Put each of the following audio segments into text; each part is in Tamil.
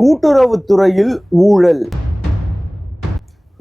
கூட்டுறவுத்துறையில் ஊழல்.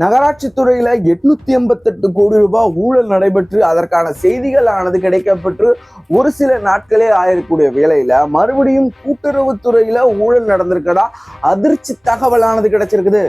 நகராட்சி துறையில எட்நூத்தி எண்பத்தெட்டு கோடி ரூபாய் ஊழல் நடைபெற்று அதற்கான செய்திகள் ஆனது கிடைக்கப்பெற்று ஒரு சில நாட்களே ஆயிருக்கூடிய வேலையில மறுபடியும் கூட்டுறவுத்துறையில ஊழல் நடந்திருக்கடா அதிர்ச்சி தகவலானது கிடைச்சிருக்குது.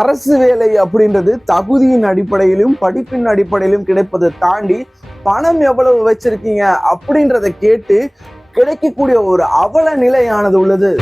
அரசு வேலை அப்படின்றது தகுதியின் அடிப்படையிலும் படிப்பின் அடிப்படையிலும் கிடைப்பதை தாண்டி பணம் எவ்வளவு வச்சிருக்கீங்க அப்படின்றத கேட்டு கிடைக்கக்கூடிய ஒரு அவல நிலையானது உள்ளது.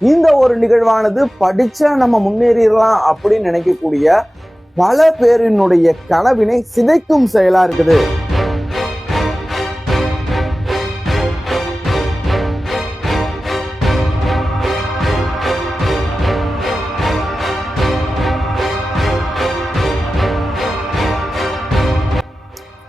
இந்த ஒரு நிகழ்வானது படிச்சா நம்ம முன்னேறிடலாம் அப்படின்னு நினைக்கக்கூடிய பல பேரினுடைய கனவினை சிதைக்கும் செயலா இருக்குது.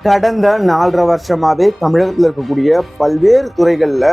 கடந்த நாலரை வருஷமாகவே தமிழகத்தில் இருக்கக்கூடிய பல்வேறு துறைகளில்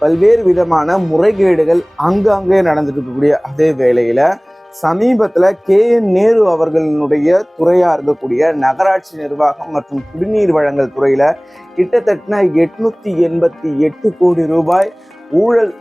பல்வேறு விதமான முறைகேடுகள் அங்கங்கே நடந்துட்டு இருக்கக்கூடிய அதே வேளையில் சமீபத்தில் கே என் நேரு அவர்களினுடைய துறையாக இருக்கக்கூடிய நகராட்சி நிர்வாகம் மற்றும் குடிநீர் வழங்கல் துறையில் கிட்டத்தட்ட எட்நூத்தி எண்பத்தி எட்டு கோடி ரூபாய் ஊழல்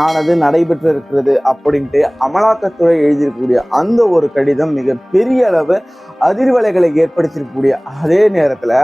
ஆனது நடைபெற்று இருக்கிறது அப்படின்ட்டு அமலாக்கத்துறை எழுதியிருக்கக்கூடிய அந்த ஒரு கடிதம் மிக பெரிய அளவு அதிர்வலைகளை ஏற்படுத்தியிருக்கக்கூடிய அதே நேரத்தில்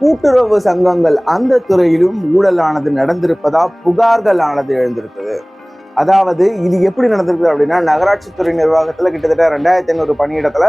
கூட்டுறவு சங்கங்கள் அந்த துறையிலும் ஊழலானது நடந்திருப்பதா புகார்கள் ஆனது எழுந்திருக்குது. அதாவது இது எப்படி நடந்திருக்குது அப்படின்னா நகராட்சித்துறை நிர்வாகத்தில் நிர்வாகத்துல கிட்டத்தட்ட ரெண்டாயிரத்தி ஐநூறு பணியிடத்துல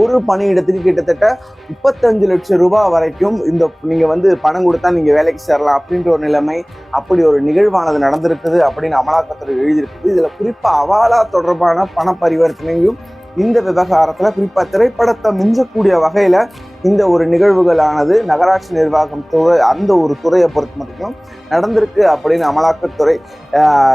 ஒரு பணியிடத்துக்கு கிட்டத்தட்ட முப்பத்தஞ்சு லட்சம் ரூபாய் வரைக்கும் இந்த நீங்க வந்து பணம் கொடுத்தா நீங்க வேலைக்கு சேரலாம் அப்படின்ற ஒரு நிலைமை அப்படி ஒரு நிகழ்வானது நடந்திருக்குது அப்படின்னு அமலாக்கத்துறை எழுதியிருக்குது. இதுல குறிப்பா அவாலா தொடர்பான பண பரிவர்த்தனையும் இந்த விவகாரத்தில் குறிப்பாக திரைப்படத்தை மிஞ்சக்கூடிய வகையில் இந்த ஒரு நிகழ்வுகளானது நகராட்சி நிர்வாகம் துறை அந்த ஒரு துறையை பொறுத்த மட்டும் நடந்திருக்கு அப்படின்னு அமலாக்கத்துறை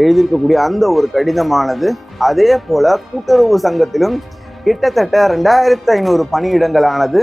எழுதியிருக்கக்கூடிய அந்த ஒரு கடிதமானது. அதே போல் கூட்டுறவு சங்கத்திலும் கிட்டத்தட்ட ரெண்டாயிரத்தி ஐநூறு பணியிடங்களானது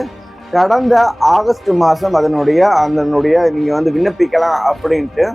கடந்த ஆகஸ்ட் மாதம் அதனுடைய அதனுடைய நீங்கள் வந்து விண்ணப்பிக்கலாம் அப்படின்ட்டு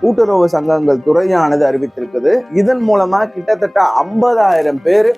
கூட்டுறவு சங்கங்கள் துறையானது அறிவித்திருக்குது. இதன் மூலமாக கிட்டத்தட்ட ஐம்பதாயிரம் பேர்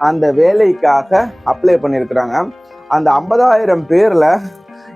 அந்த வேலைக்காக அப்ளை பண்ணியிருக்கிறாங்க. அந்த ஐம்பதாயிரம் பேரில்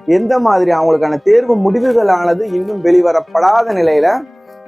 எந்த மாதிரி அவங்களுக்கான தேர்வு முடிவுகளானது இன்னும் வெளிவரப்படாத நிலையில்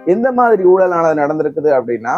எந்த மாதிரி ஊழலானது நடந்திருக்குது அப்படின்னா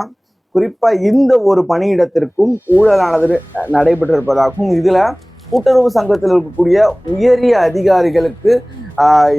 குறிப்பாக இந்த ஒரு பணியிடத்திற்கும் ஊழலானது நடைபெற்றிருப்பதாகவும் இதில் கூட்டுறவு சங்கத்தில் இருக்கக்கூடிய உயரிய அதிகாரிகளுக்கு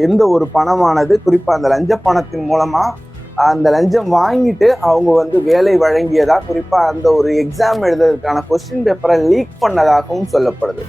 எந்த ஒரு பணமானது குறிப்பாக அந்த லஞ்ச பணத்தின் மூலமாக அந்த லஞ்சம் வாங்கிட்டு அவங்க வந்து வேலை வழங்கியதா குறிப்பா அந்த ஒரு எக்ஸாம் எழுதுறதுக்கான கொஸ்டின் பேப்பரை லீக் பண்ணதாகவும் சொல்லப்படுது.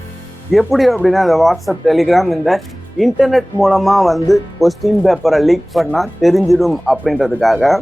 எப்படி அப்படின்னா இந்த வாட்ஸ்அப் டெலிகிராம் இந்த இன்டர்நெட் மூலமா வந்து கொஸ்டின் பேப்பரை லீக் பண்ணால் தெரிஞ்சிடும் அப்படின்றதுக்காக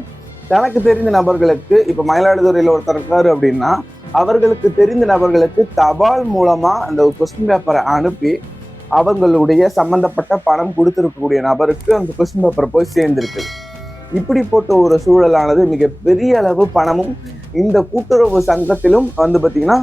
தனக்கு தெரிந்த நபர்களுக்கு இப்ப மயிலாடுதுறையில் ஒருத்தர் இருக்காரு அப்படின்னா அவர்களுக்கு தெரிந்த நபர்களுக்கு தபால் மூலமா அந்த கொஸ்டின் பேப்பரை அனுப்பி அவங்களுடைய சம்பந்தப்பட்ட பணம் கொடுத்துருக்கக்கூடிய நபருக்கு அந்த கொஸ்டின் பேப்பர் போய் சேர்ந்துருக்குது இப்படி போட்ட ஒரு சூழலானது மிகப்பெரிய அளவு பணமும் இந்த கூட்டுறவு சங்கத்திலும் வந்து பாத்தீங்கன்னா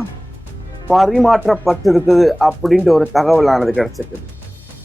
பரிமாற்றப்பட்டிருக்குது அப்படின்ற ஒரு தகவலானது கிடைச்சிருக்குது.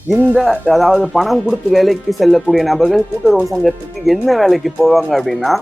இந்த அதாவது பணம் கொடுத்து வேலைக்கு செல்லக்கூடிய நபர்கள் கூட்டுறவு சங்கத்துக்கு என்ன வேலைக்கு போவாங்க அப்படின்னா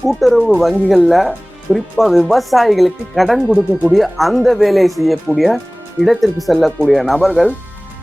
கூட்டுறவு வங்கிகளில் குறிப்பாக விவசாயிகளுக்கு கடன் கொடுக்கக்கூடிய அந்த வேலையை செய்யக்கூடிய இடத்திற்கு செல்லக்கூடிய நபர்கள்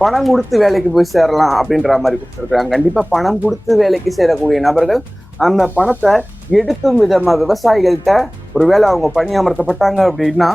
பணம் கொடுத்து வேலைக்கு போய் சேரலாம் அப்படின்ற மாதிரி கொடுத்துருக்காங்க கண்டிப்பா பணம் கொடுத்து வேலைக்கு சேரக்கூடிய நபர்கள் அந்த பணத்தை எடுக்கும் விதமா விவசாயிகள்கிட்ட ஒருவேளை அவங்க பணியமர்த்தப்பட்டாங்க அப்படின்னா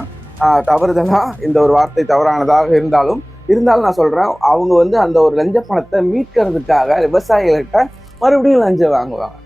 தவறுதலாக இந்த ஒரு வார்த்தை தவறானதாக இருந்தாலும் இருந்தாலும் நான் சொல்றேன் அவங்க வந்து அந்த ஒரு லஞ்ச பணத்தை மீட்கிறதுக்காக விவசாயிகள்கிட்ட மறுபடியும் லஞ்சம் வாங்குவாங்க.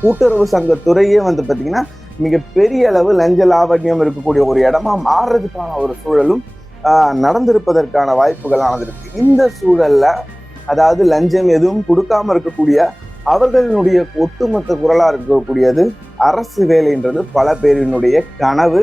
கூட்டுறவு சங்க துறையே வந்து பாத்தீங்கன்னா மிகப்பெரிய அளவு லஞ்ச லாவண்யம் இருக்கக்கூடிய ஒரு இடமா மாறுறதுக்கான ஒரு சூழலும் நடந்திருப்பதற்கான வாய்ப்புகள் ஆனது இந்த சூழல்ல அதாவது லஞ்சம் எதுவும் கொடுக்காம இருக்கக்கூடிய அவர்களினுடைய ஒட்டுமொத்த குரலா இருக்கக்கூடியது அரசு வேலைன்றது பல பேரினுடைய கனவு.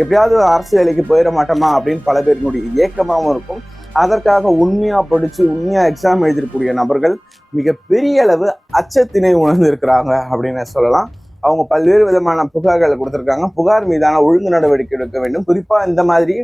எப்படியாவது ஒரு அரசு வேலைக்கு போயிட மாட்டோமா அப்படின்னு பல பேரினுடைய இயக்கமாகவும் இருக்கும். அதற்காக உண்மையா படிச்சு உண்மையா எக்ஸாம் எழுதிருக்கக்கூடிய நபர்கள் மிக பெரிய அளவு அச்சத்தினை உணர்ந்து இருக்கிறாங்க அப்படின்னு சொல்லலாம். அவங்க பல்வேறு விதமான புகார்களை கொடுத்துருக்காங்க. புகார் மீதான ஒழுங்கு நடவடிக்கை எடுக்க வேண்டும். குறிப்பா இந்த மாதிரி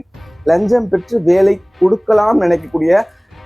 லஞ்சம் பெற்று வேலை கொடுக்கலாம் நினைக்கக்கூடிய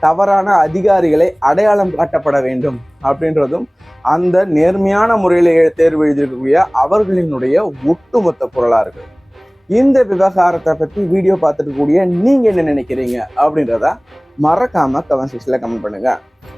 தவறான அதிகாரிகளை அடையாளம் காட்டப்பட வேண்டும் அப்படின்றதும் அந்த நேர்மையான முறையில் தேர்வு எழுதியிருக்கக்கூடிய அவர்களினுடைய ஒட்டுமொத்த குரலா இருக்கு இந்த விவகாரத்தை பத்தி வீடியோ பார்த்துட்டு கூடிய நீங்க என்ன நினைக்கிறீங்க அப்படின்றத மறக்காம கமெண்ட் செக்ஷன்ல கமெண்ட் பண்ணுங்க.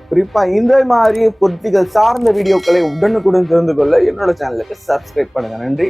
குறிப்பா இந்த மாதிரி பொருத்திகள் சார்ந்த வீடியோக்களை உடனுக்குடன் தெரிந்து கொள்ள என்னோட சேனலுக்கு சப்ஸ்கிரைப் பண்ணுங்க. நன்றி.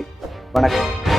வணக்கம்.